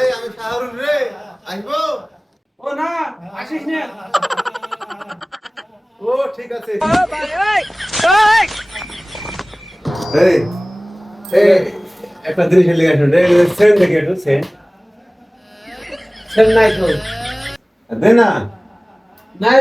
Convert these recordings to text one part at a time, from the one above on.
এই ও না আসিস না। ও ঠিক আছে। এই এই একটা জিনিস লিখে আসুন। দে না। নাই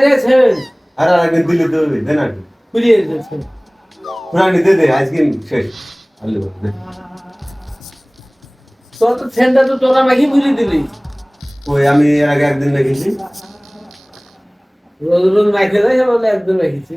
আর আর দিলে তো দে না আজকে শেষ। তোর তো ছেনটা তো তোরা মাখি ফুরিয়ে দিলি। ওই আমি এর আগে একদিন রেখেছি রোজ রোজ মাখে দেয় বলে একদিন রেখেছি।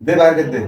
দে বাইরে দে।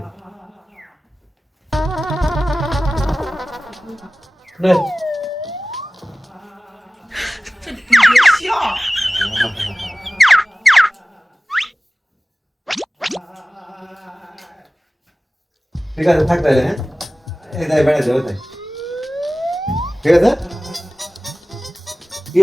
নে। ঠিক আছে থাক তাহলে হ্যাঁ? এই তাই বেড়া যাবে তাই ঠিক আছে?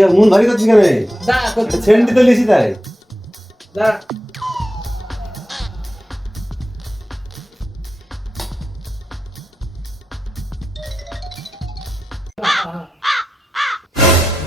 আর মন ভারী করছিস কেন? সেন্ট তো লিসি তাই।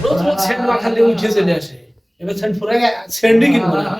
রোজ রোজ সেন্ট মাখালে উঠে চলে আসে। এবার সেন্ট ফুরে সেন্টই কিনবো না।